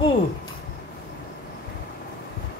বাবু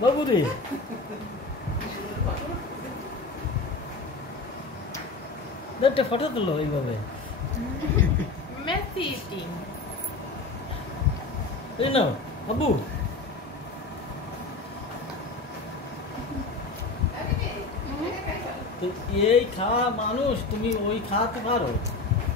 বাবু রে একটা ফটো তুলো এইভাবে। এই নাও বাবু। এই খাওয়া মানুষ তুমি ওই খাওয়াতে পারো।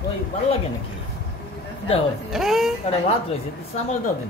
ওই ভালো লাগে নাকি? দাও। একটা ভাত রয়েছে আমার দাও দিন।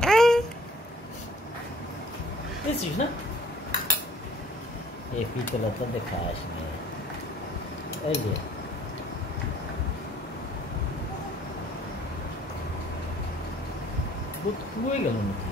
এই পিতলা তো দেখা আসনি এই যে ভূত হয়ে গেল নাকি?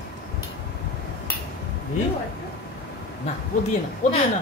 না ও দিয়ে না ও দিয়ে না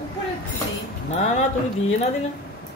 উপরে না না তুমি দিয়ে না দিনা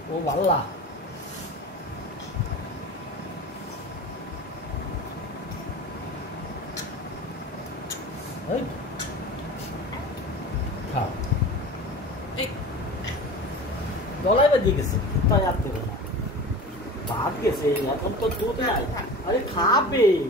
ও ভাল্লা এই খাও এই গলায় বাজিয়ে গেছে তাই আর দেবে না। ভাত গেছে এখন তো দুধ নাই। আরে খাবে এই।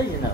এই যে না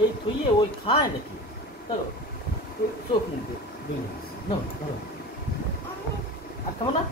এই থুইয়ে ওই খায় নাকি? চলো। চোখ মুখ দিন না আর খাব না